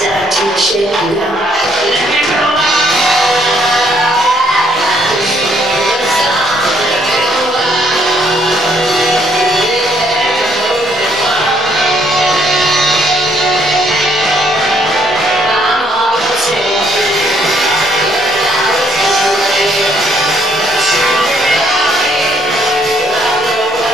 start to shake it out.